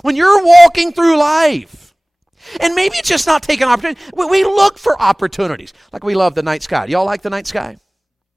When you're walking through life, and maybe it's just not taking opportunity. We look for opportunities. Like we love the night sky. Y'all like the night sky?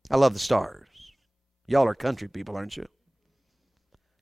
I love the stars. Y'all are country people, aren't you?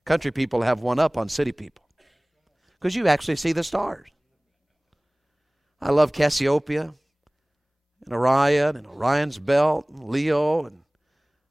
Country people have one up on city people because you actually see the stars. I love Cassiopeia and Orion and Orion's Belt and Leo and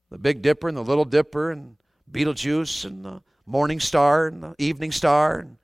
the Big Dipper and the Little Dipper and Betelgeuse and the Morning Star and the Evening Star and,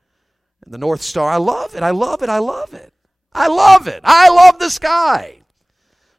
and the North Star. I love it. I love it. I love it. I love it. I love the sky.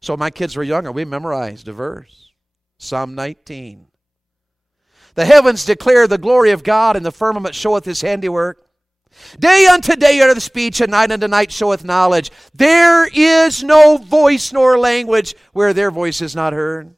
So my kids were younger. We memorized a verse. Psalm 19. The heavens declare the glory of God, and the firmament showeth his handiwork. Day unto day uttereth speech, and night unto night showeth knowledge. There is no voice nor language where their voice is not heard.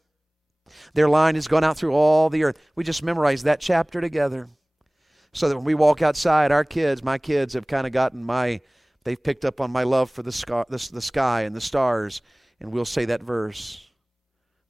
Their line has gone out through all the earth. We just memorized that chapter together. So that when we walk outside, our kids, my kids, have kind of gotten my, they've picked up on my love for the sky, the, the sky and the stars, and we'll say that verse.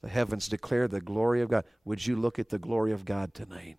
The heavens declare the glory of God. Would you look at the glory of God tonight?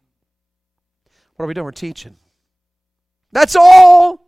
What are we doing? We're teaching. That's all.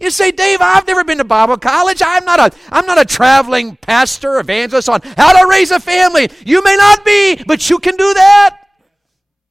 You say, Dave, I've never been to Bible college. I'm not a I'm not a traveling pastor, evangelist on how to raise a family. You may not be, but you can do that.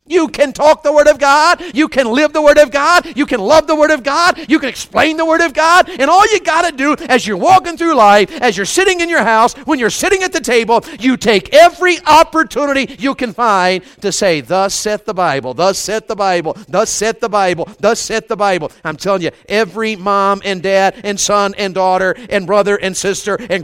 You can talk the Word of God. You can live the Word of God. You can love the Word of God. You can explain the Word of God. And all you got to do as you're walking through life, as you're sitting in your house, when you're sitting at the table, you take every opportunity you can find to say, Thus saith the Bible, thus saith the Bible, thus saith the Bible, thus saith the Bible. I'm telling you, every mom and dad and son and daughter and brother and sister and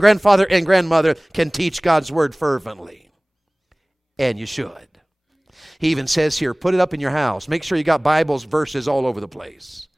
grandfather and grandmother can teach God's Word fervently. And you should. He even says here, put it up in your house. Make sure you got Bibles, verses all over the place.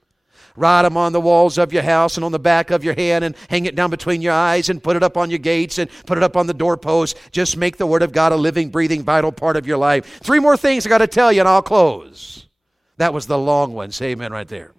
Write them on the walls of your house and on the back of your hand and hang it down between your eyes and put it up on your gates and put it up on the doorpost. Just make the Word of God a living, breathing, vital part of your life. Three more things I got to tell you and I'll close. That was the long one. Say amen right there.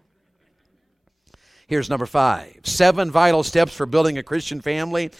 Here's number five seven vital steps for building a Christian family.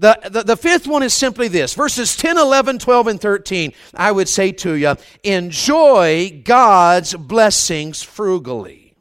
The, the, the, fifth one is simply this verses 10, 11, 12, and 13. I would say to you, enjoy God's blessings frugally.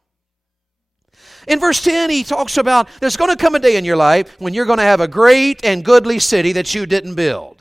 In verse 10, he talks about there's going to come a day in your life when you're going to have a great and goodly city that you didn't build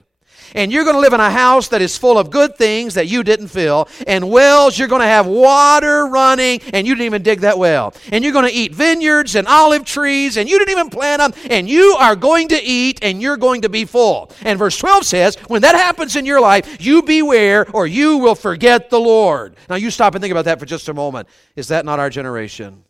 and you're going to live in a house that is full of good things that you didn't fill, and wells, you're going to have water running, and you didn't even dig that well. And you're going to eat vineyards and olive trees, and you didn't even plant them, and you are going to eat, and you're going to be full. And verse 12 says, when that happens in your life, you beware, or you will forget the Lord. Now, you stop and think about that for just a moment. Is that not our generation?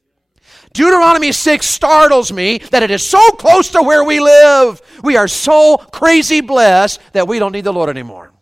Deuteronomy 6 startles me that it is so close to where we live. We are so crazy blessed that we don't need the Lord anymore.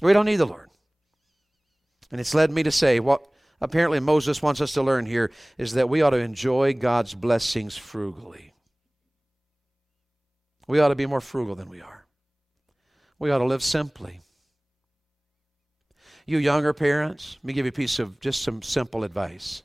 We don't need the Lord. And it's led me to say what apparently Moses wants us to learn here is that we ought to enjoy God's blessings frugally. We ought to be more frugal than we are. We ought to live simply. You younger parents, let me give you a piece of just some simple advice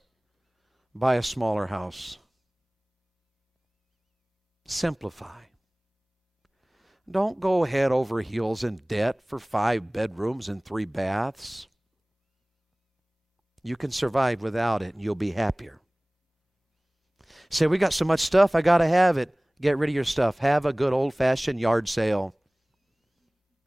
buy a smaller house. Simplify. Don't go head over heels in debt for five bedrooms and three baths. You can survive without it and you'll be happier. Say, we got so much stuff, I got to have it. Get rid of your stuff. Have a good old fashioned yard sale.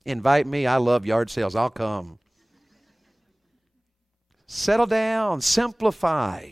Invite me. I love yard sales. I'll come. Settle down. Simplify.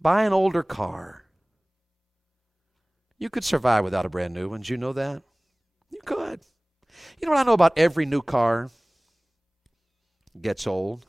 Buy an older car. You could survive without a brand new one. Did you know that? You could. You know what I know about every new car? Gets old.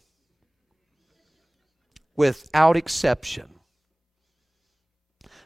Without exception.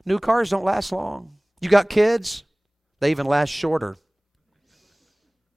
New cars don't last long. You got kids? They even last shorter.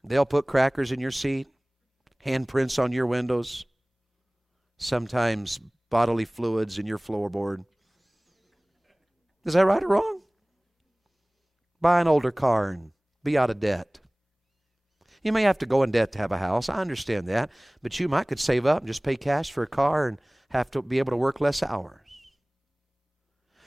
They'll put crackers in your seat, handprints on your windows, sometimes bodily fluids in your floorboard. Is that right or wrong? Buy an older car and be out of debt. You may have to go in debt to have a house. I understand that. But you might could save up and just pay cash for a car and have to be able to work less hours.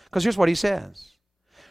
Because here's what he says.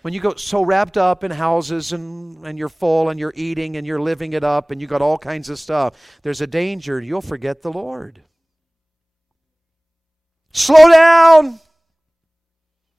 When you go so wrapped up in houses and, and you're full and you're eating and you're living it up and you got all kinds of stuff, there's a danger you'll forget the Lord. Slow down.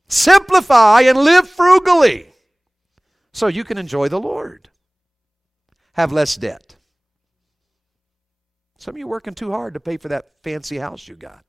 Simplify and live frugally so you can enjoy the Lord. Have less debt. Some of you working too hard to pay for that fancy house you got.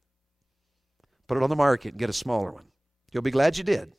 Put it on the market and get a smaller one. You'll be glad you did.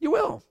You will.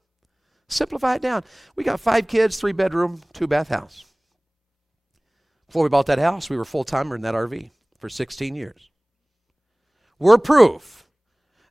Simplify it down. We got five kids, three bedroom, two bath house. Before we bought that house, we were full timer in that RV for 16 years. We're proof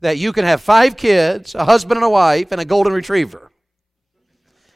that you can have five kids, a husband and a wife, and a golden retriever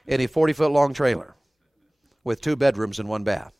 in a 40 foot long trailer with two bedrooms and one bath.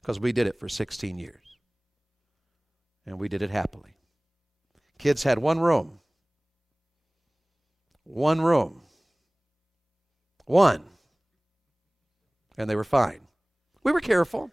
Because we did it for 16 years. And we did it happily. Kids had one room. One room. One. And they were fine. We were careful.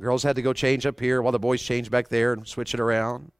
Girls had to go change up here while the boys changed back there and switch it around.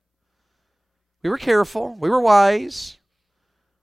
We were careful, we were wise,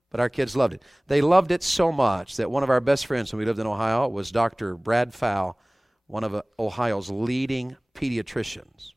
but our kids loved it. They loved it so much that one of our best friends when we lived in Ohio was Dr. Brad Fowl, one of Ohio's leading pediatricians.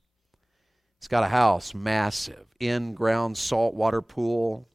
He's got a house, massive, in ground saltwater pool,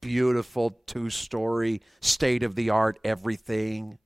beautiful two story, state of the art, everything.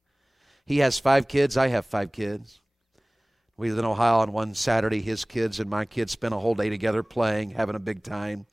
He has five kids. I have five kids. We lived in Ohio on one Saturday. His kids and my kids spent a whole day together playing, having a big time.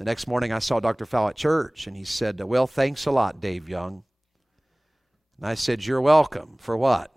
The next morning, I saw Dr. Fowl at church, and he said, Well, thanks a lot, Dave Young. And I said, You're welcome. For what?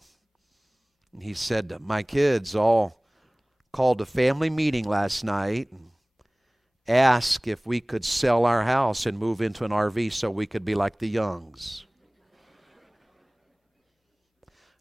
And he said, My kids all called a family meeting last night and asked if we could sell our house and move into an RV so we could be like the Youngs.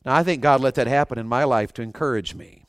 Now, I think God let that happen in my life to encourage me.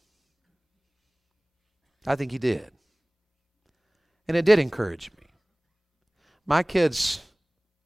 I think He did. And it did encourage me. My kids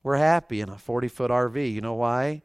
were happy in a 40 foot RV. You know why?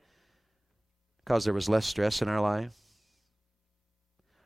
Because there was less stress in our life.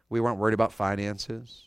We weren't worried about finances.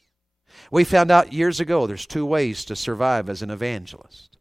We found out years ago there's two ways to survive as an evangelist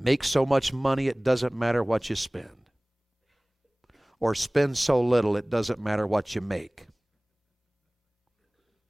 make so much money it doesn't matter what you spend, or spend so little it doesn't matter what you make.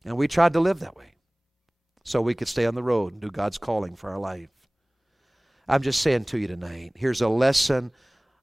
And we tried to live that way so we could stay on the road and do God's calling for our life. I'm just saying to you tonight here's a lesson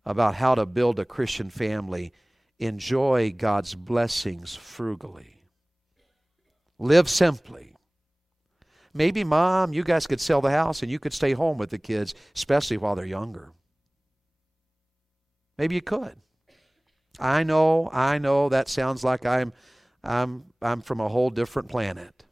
about how to build a Christian family. Enjoy God's blessings frugally, live simply. Maybe, mom, you guys could sell the house and you could stay home with the kids, especially while they're younger. Maybe you could. I know, I know that sounds like I'm I'm I'm from a whole different planet.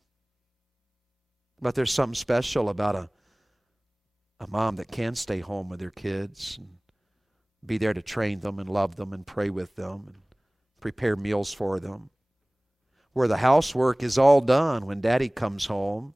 But there's something special about a, a mom that can stay home with their kids and be there to train them and love them and pray with them and prepare meals for them. Where the housework is all done when daddy comes home,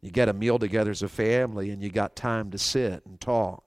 you get a meal together as a family and you got time to sit and talk,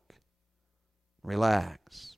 relax,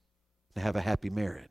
and have a happy marriage.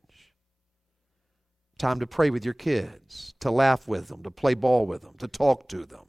Time to pray with your kids, to laugh with them, to play ball with them, to talk to them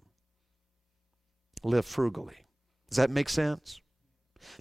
live frugally. Does that make sense?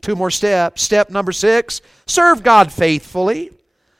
Two more steps. Step number six serve God faithfully.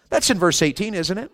That's in verse 18, isn't it?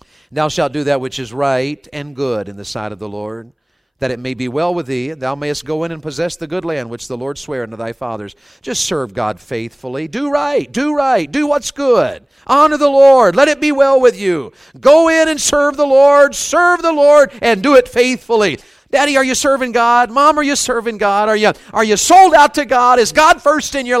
Thou shalt do that which is right and good in the sight of the Lord, that it may be well with thee, thou mayest go in and possess the good land which the Lord sware unto thy fathers. Just serve God faithfully. Do right, do right, do what's good. Honor the Lord, let it be well with you. Go in and serve the Lord, serve the Lord, and do it faithfully. Daddy, are you serving God? Mom, are you serving God? Are you, are you sold out to God? Is God first in your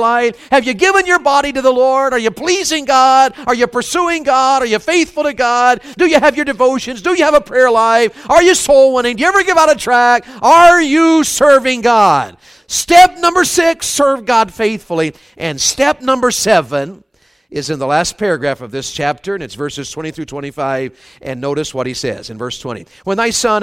life? Have you given your body to the Lord? Are you pleasing God? Are you pursuing God? Are you faithful to God? Do you have your devotions? Do you have a prayer life? Are you soul winning? Do you ever give out a tract? Are you serving God? Step number six, serve God faithfully. And step number seven, is in the last paragraph of this chapter, and it's verses 20 through 25. And notice what he says in verse 20. When thy son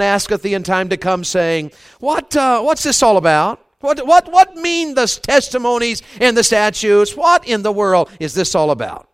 asketh thee in time to come, saying, What, uh, What's this all about? What, what, what mean the testimonies and the statutes? What in the world is this all about?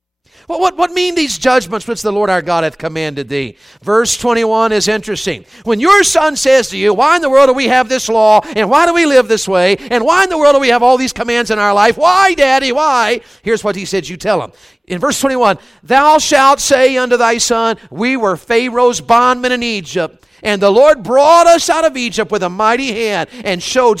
What, what, what mean these judgments which the Lord our God hath commanded thee? Verse 21 is interesting. When your son says to you, Why in the world do we have this law? And why do we live this way? And why in the world do we have all these commands in our life? Why, Daddy? Why? Here's what he said you tell him. In verse 21, Thou shalt say unto thy son, We were Pharaoh's bondmen in Egypt. And the Lord brought us out of Egypt with a mighty hand and showed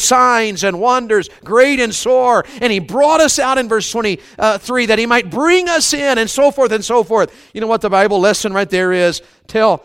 signs and wonders, great and sore. And He brought us out in verse 23 that He might bring us in and so forth and so forth. You know what the Bible lesson right there is? Tell,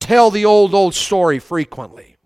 tell the old, old story frequently.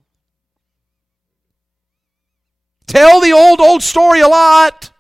Tell the old, old story a lot.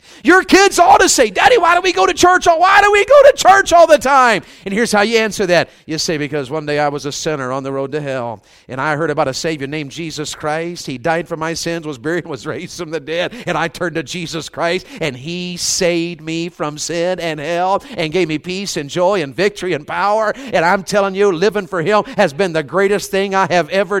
Your kids ought to say, Daddy, why do we go to church? All, Why do we go to church all the time? And here's how you answer that. You say, Because one day I was a sinner on the road to hell, and I heard about a Savior named Jesus Christ. He died for my sins, was buried, was raised from the dead, and I turned to Jesus Christ, and He saved me from sin and hell, and gave me peace and joy and victory and power. And I'm telling you, living for Him has been the greatest thing I have ever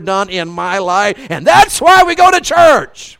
done in my life, and that's why we go to church.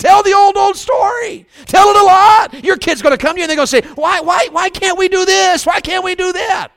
Tell the old, old story. Tell it a lot. Your kid's going to come to you and they're going to say, why, why, why can't we do this? Why can't we do that?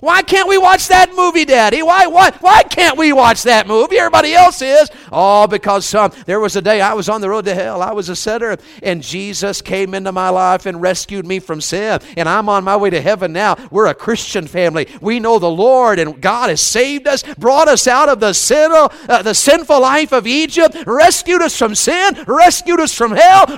Why can't we watch that movie, Daddy? Why, why, why can't we watch that movie? Everybody else is. Oh, because um, there was a day I was on the road to hell. I was a sinner, and Jesus came into my life and rescued me from sin. And I'm on my way to heaven now. We're a Christian family. We know the Lord, and God has saved us, brought us out of the, sin, uh, the sinful life of Egypt, rescued us from sin, rescued us from hell,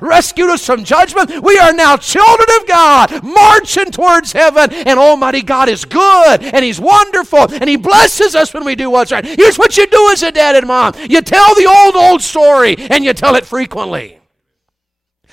rescued us from judgment. We are now children of God, marching towards heaven, and Almighty God is good good and He's wonderful and He blesses us when we do what's right. Here's what you do as a dad and mom you tell the old, old story and you tell it frequently.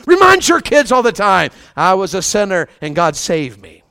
Remind your kids all the time I was a sinner and God saved me.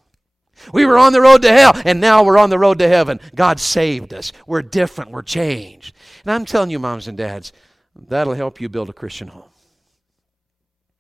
We were on the road to hell, and now we're on the road to heaven. God saved us. We're different. We're changed. And I'm telling you, moms and dads, that'll help you build a Christian home.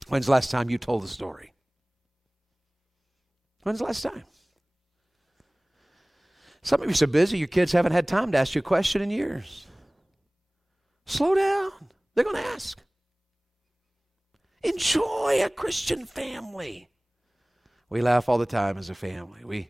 When's the last time you told the story? When's the last time? Some of you are so busy, your kids haven't had time to ask you a question in years. Slow down. They're going to ask. Enjoy a Christian family. We laugh all the time as a family. We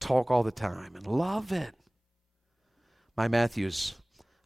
talk all the time and love it. My Matthew's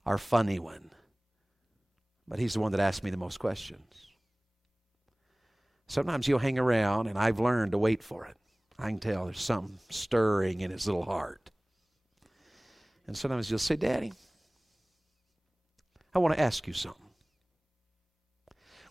our funny one, but he's the one that asks me the most questions. Sometimes he'll hang around, and I've learned to wait for it. I can tell there's something stirring in his little heart. And sometimes he'll say, Daddy, I want to ask you something.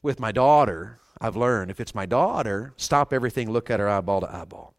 With my daughter, I've learned if it's my daughter, stop everything, look at her eyeball to eyeball.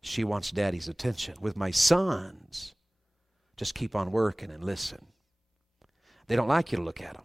She wants daddy's attention. With my sons, just keep on working and listen. They don't like you to look at them.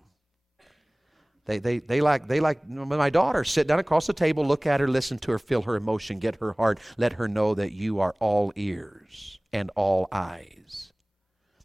They, they, they like they like my daughter sit down across the table look at her listen to her feel her emotion get her heart let her know that you are all ears and all eyes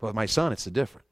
but with my son it's a different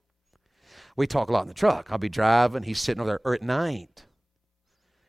we talk a lot in the truck i'll be driving he's sitting over there at night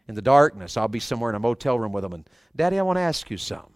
in the darkness. I'll be somewhere in a motel room with him, and Daddy, I want to ask you something.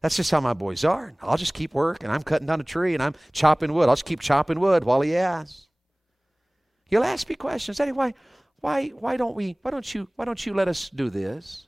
That's just how my boys are. I'll just keep working. I'm cutting down a tree and I'm chopping wood. I'll just keep chopping wood while he asks. He'll ask me questions. Daddy, why, why, why don't we? Why don't you? Why don't you let us do this?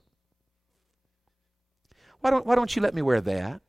Why don't Why don't you let me wear that?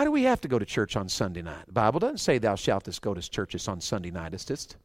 Why do we have to go to church on Sunday night? The Bible doesn't say thou shalt go to churches on Sunday night. It's just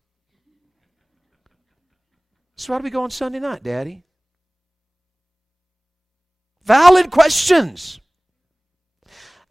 so why do we go on Sunday night, Daddy? Valid questions.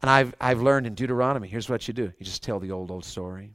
And I've, I've learned in Deuteronomy, here's what you do. You just tell the old, old story.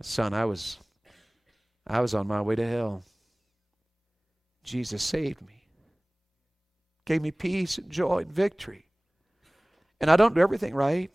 Son, I was I was on my way to hell. Jesus saved me. Gave me peace and joy and victory. And I don't do everything right.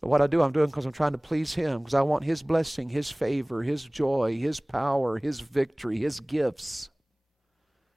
But what I do, I'm doing because I'm trying to please Him, because I want His blessing, His favor, His joy, His power, His victory, His gifts.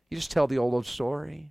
You just tell the old, old story.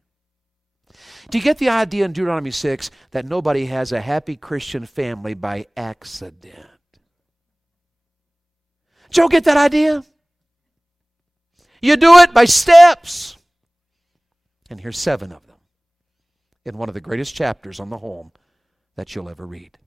Do you get the idea in Deuteronomy 6 that nobody has a happy Christian family by accident? Joe, get that idea? You do it by steps. And here's seven of them in one of the greatest chapters on the home that you'll ever read.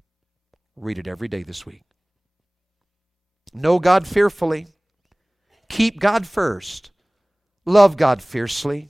Read it every day this week. Know God fearfully. Keep God first. Love God fiercely.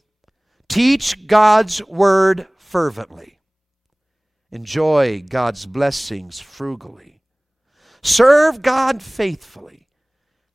Teach God's word fervently. Enjoy God's blessings frugally. Serve God faithfully.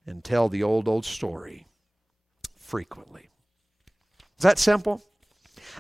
And tell the old, old story frequently. Is that simple?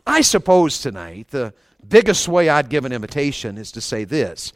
I suppose tonight the biggest way I'd give an invitation is to say this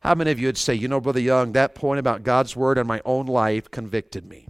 how many of you would say, you know, Brother Young, that point about God's Word and my own life convicted me?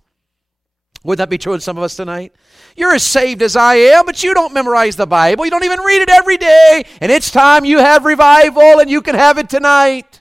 Would that be true in some of us tonight? You're as saved as I am, but you don't memorize the Bible. You don't even read it every day. And it's time you have revival, and you can have it tonight.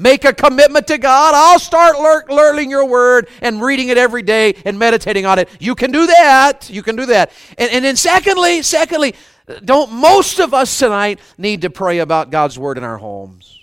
Make a commitment to God. I'll start learning your word and reading it every day and meditating on it. You can do that. You can do that. And, and then secondly, secondly, don't most of us tonight need to pray about God's word in our homes?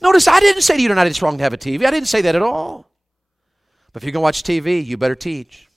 Notice I didn't say to you tonight it's wrong to have a TV. I didn't say that at all. But if going to watch TV, you better teach.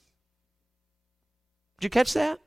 Did you catch that?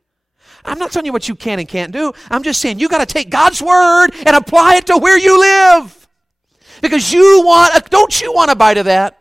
I'm not telling you what you can and can't do. I'm just saying you got to take God's word and apply it to where you live. Because you want, a, don't you want a bite of that?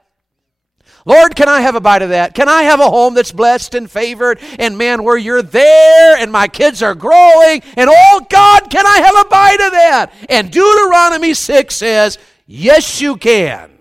Lord, can I have a bite of that? Can I have a home that's blessed and favored? And man, where you're there and my kids are growing, and oh God, can I have a bite of that? And Deuteronomy 6 says, Yes, you can.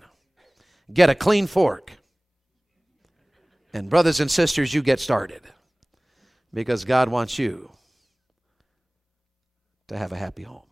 Get a clean fork. And, brothers and sisters, you get started because God wants you to have a happy home.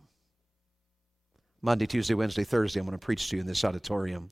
Monday, Tuesday, Wednesday, Thursday, I'm going to preach to you in this auditorium.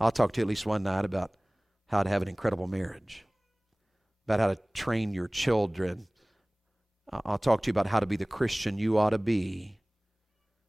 I'll talk to you at least one night about how to have an incredible marriage, about how to train your children. I'll talk to you about how to be the Christian you ought to be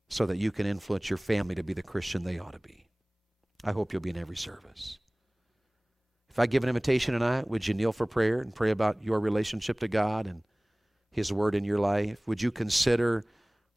so that you can influence your family to be the Christian they ought to be. I hope you'll be in every service. If I give an invitation tonight, would you kneel for prayer and pray about your relationship to God and His Word in your life? Would you consider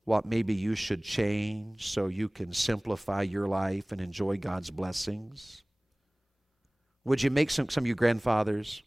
what maybe you should change so you can simplify your life and enjoy God's blessings? Would you make some, some of you grandfathers,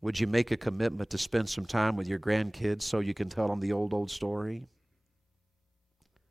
would you make a commitment to spend some time with your grandkids so you can tell them the old, old story?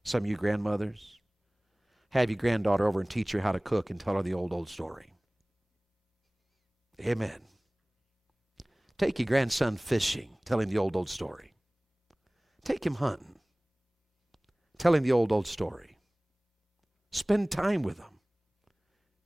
Some of you grandmothers, have your granddaughter over and teach her how to cook and tell her the old, old story. Amen. Take your grandson fishing, tell him the old, old story. Take him hunting, tell him the old, old story. Spend time with them.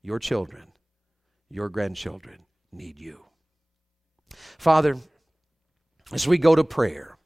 Your children, your grandchildren need you. Father, as we go to prayer,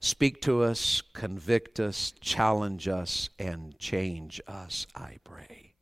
speak to us, convict us, challenge us, and change us, I pray.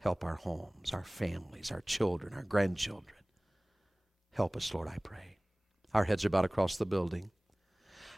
Help our homes, our families, our children, our grandchildren. Help us, Lord, I pray. Our heads are about across the building.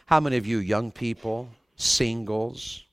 How many of you young people, singles,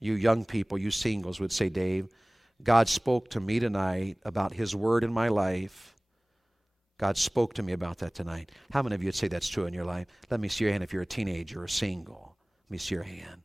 you young people, you singles would say, Dave, God spoke to me tonight about His word in my life. God spoke to me about that tonight. How many of you would say that's true in your life? Let me see your hand if you're a teenager or single. Let me see your hand.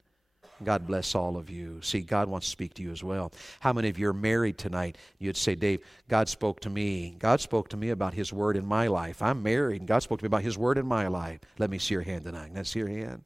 God bless all of you. See, God wants to speak to you as well. How many of you are married tonight? You'd say, Dave, God spoke to me. God spoke to me about His word in my life. I'm married, and God spoke to me about His word in my life. Let me see your hand tonight. Let's see your hand.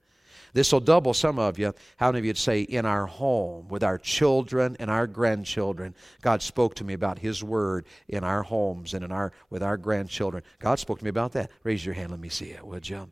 This will double some of you. How many of you'd say, in our home, with our children and our grandchildren, God spoke to me about His word in our homes and in our with our grandchildren. God spoke to me about that. Raise your hand. Let me see it, would you?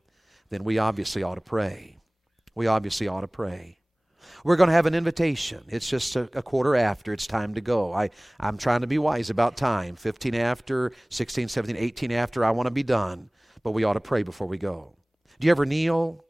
Then we obviously ought to pray. We obviously ought to pray. We're going to have an invitation. It's just a, a, quarter after. It's time to go. I, I'm trying to be wise about time. 15 after, 16, 17, 18 after. I want to be done. But we ought to pray before we go. Do you ever kneel?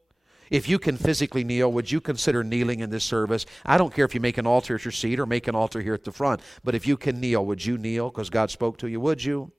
If you can physically kneel, would you consider kneeling in this service? I don't care if you make an altar at your seat or make an altar here at the front, but if you can kneel, would you kneel because God spoke to you? Would you?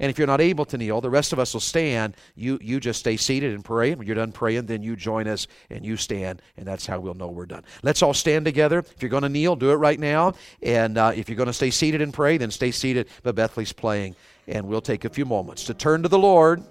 And if you're not able to kneel, the rest of us will stand. You, you just stay seated and pray. When you're done praying, then you join us and you stand, and that's how we'll know we're done. Let's all stand together. If you're going to kneel, do it right now. And uh, if you're going to stay seated and pray, then stay seated. But Bethley's playing, and we'll take a few moments to turn to the Lord,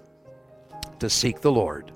to seek the Lord.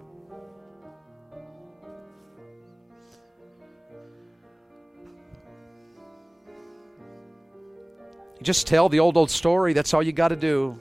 Just tell the old, old story. That's all you got to do.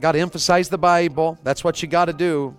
Got to emphasize the Bible. That's what you got to do.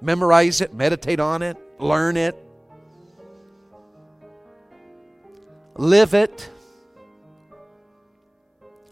Memorize it, meditate on it, learn it, live it.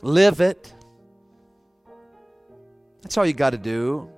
Live it. That's all you got to do.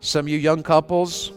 Some of you young couples,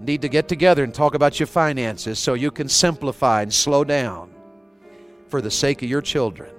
need to get together and talk about your finances so you can simplify and slow down for the sake of your children.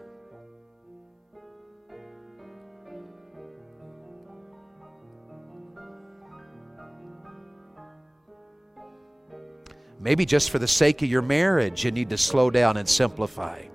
Maybe just for the sake of your marriage, you need to slow down and simplify.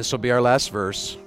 This will be our last verse.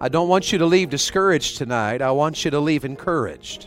I don't want you to leave discouraged tonight. I want you to leave encouraged,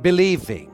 believing.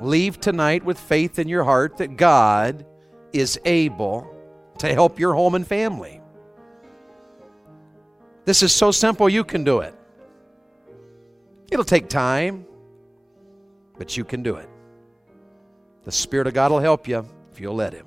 Leave tonight with faith in your heart that God is able to help your home and family. This is so simple, you can do it. It'll take time, but you can do it. The Spirit of God will help you if you'll let Him.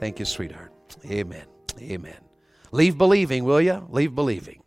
Thank you, sweetheart. Amen. Amen. Leave believing, will you? Leave believing.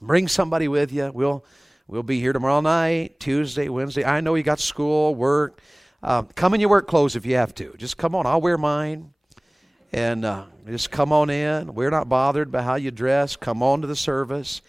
Bring somebody with you. We'll we'll be here tomorrow night, Tuesday, Wednesday. I know you got school, work. Uh, come in your work clothes if you have to. Just come on. I'll wear mine. And uh, just come on in. We're not bothered by how you dress. Come on to the service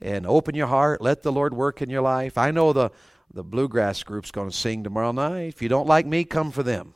and open your heart. Let the Lord work in your life. I know the, the bluegrass group's going to sing tomorrow night. If you don't like me, come for them.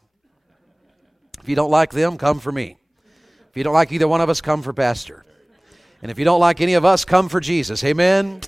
If you don't like them, come for me. If you don't like either one of us, come for Pastor. And if you don't like any of us, come for Jesus. Amen.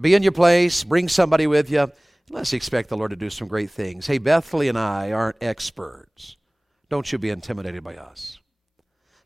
Be in your place. Bring somebody with you. Let's expect the Lord to do some great things. Hey, Bethley and I aren't experts. Don't you be intimidated by us.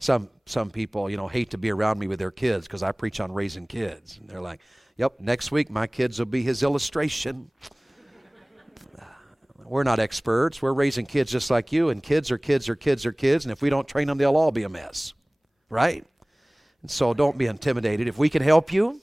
Some some people, you know, hate to be around me with their kids because I preach on raising kids. And they're like, "Yep, next week my kids will be his illustration." We're not experts. We're raising kids just like you, and kids are kids are kids are kids, and if we don't train them, they'll all be a mess. Right? And so don't be intimidated. If we can help you,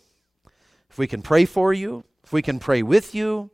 if we can pray for you, if we can pray with you,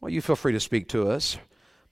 well, you feel free to speak to us.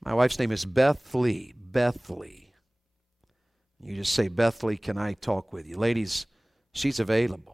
My wife's name is Beth Lee. Beth Lee. You just say, Beth Lee, can I talk with you? Ladies, she's available.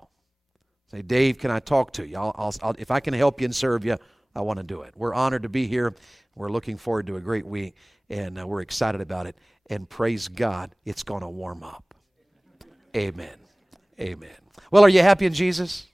Say, Dave, can I talk to you? I'll, I'll, I'll, if I can help you and serve you, I want to do it. We're honored to be here. We're looking forward to a great week, and uh, we're excited about it. And praise God, it's going to warm up. Amen. Amen. Well, are you happy in Jesus?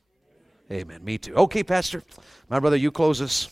Amen. Me too. Okay, Pastor. My brother, you close us.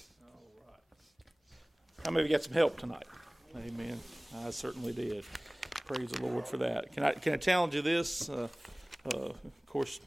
How many of you got some help tonight? Amen. I certainly did. Praise the Lord for that. Can I can I challenge you this? Uh, uh, of course,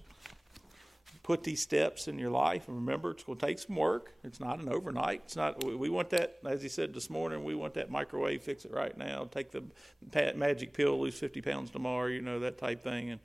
put these steps in your life, and remember, it's going to take some work. It's not an overnight. It's not. We want that, as he said this morning. We want that microwave. Fix it right now. Take the magic pill. Lose fifty pounds tomorrow. You know that type thing. And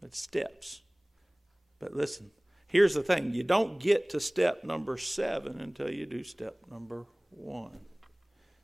it's steps. But listen, here's the thing: you don't get to step number seven until you do step number one.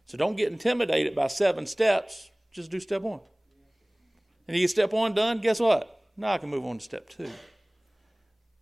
So don't get intimidated by seven steps just do step one. And you get step one done, guess what? Now I can move on to step two.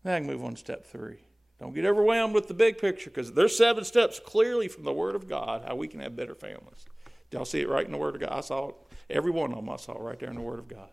Now I can move on to step three. Don't get overwhelmed with the big picture because there's seven steps clearly from the Word of God how we can have better families. Y'all see it right in the Word of God? I saw it. Every one of them I saw right there in the Word of God.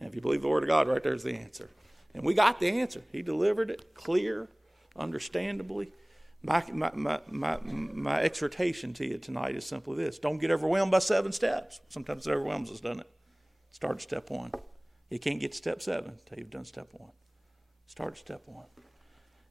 And if you believe the Word of God, right there's the answer. And we got the answer. He delivered it clear, understandably, my, my, my, my, my exhortation to you tonight is simply this don't get overwhelmed by seven steps. Sometimes it overwhelms us, doesn't it? Start at step one. You can't get to step seven until you've done step one. Start step one.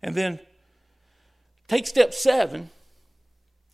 And then take step seven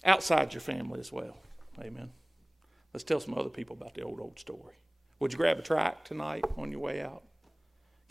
outside your family as well. Amen. Let's tell some other people about the old, old story. Would you grab a tract tonight on your way out?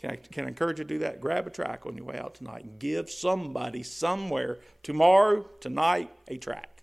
Can I, can I encourage you to do that? Grab a tract on your way out tonight and give somebody somewhere tomorrow, tonight, a tract.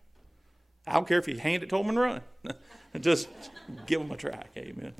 I don't care if you hand it to them and run. Just give them a tract. Amen.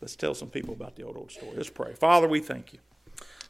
Let's tell some people about the old, old story. Let's pray. Father, we thank you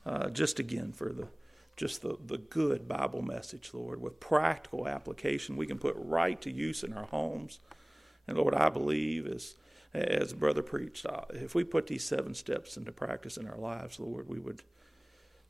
uh, just again for the just the, the good Bible message, Lord, with practical application we can put right to use in our homes. And Lord, I believe as as brother preached, uh, if we put these seven steps into practice in our lives, Lord, we would,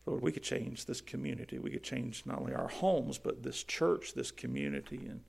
Lord, we could change this community. We could change not only our homes, but this church, this community, and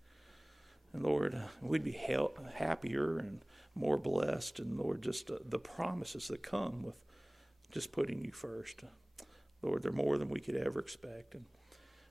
and Lord, we'd be happier and more blessed, and Lord, just uh, the promises that come with just putting you first. Lord, they're more than we could ever expect, and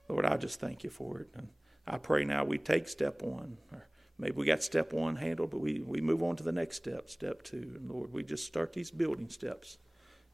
Lord, I just thank you for it, and I pray now we take step one. Or, maybe we got step one handled, but we, we move on to the next step, step two. And Lord, we just start these building steps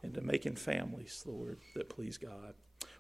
into making families, Lord, that please God.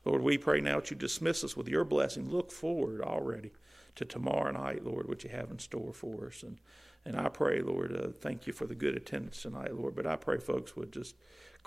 Lord, we pray now that you dismiss us with your blessing. Look forward already to tomorrow night, Lord, what you have in store for us. And and I pray, Lord, uh, thank you for the good attendance tonight, Lord. But I pray folks would just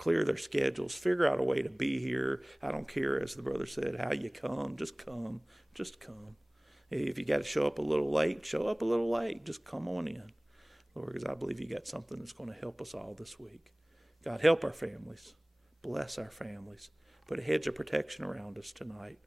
clear their schedules, figure out a way to be here. I don't care, as the brother said, how you come. Just come. Just come. If you got to show up a little late, show up a little late. Just come on in, Lord, because I believe you got something that's going to help us all this week. God, help our families. Bless our families. Put a hedge of protection around us tonight.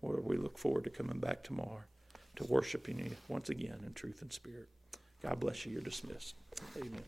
Lord, we look forward to coming back tomorrow to worshiping you once again in truth and spirit. God bless you. You're dismissed. Amen.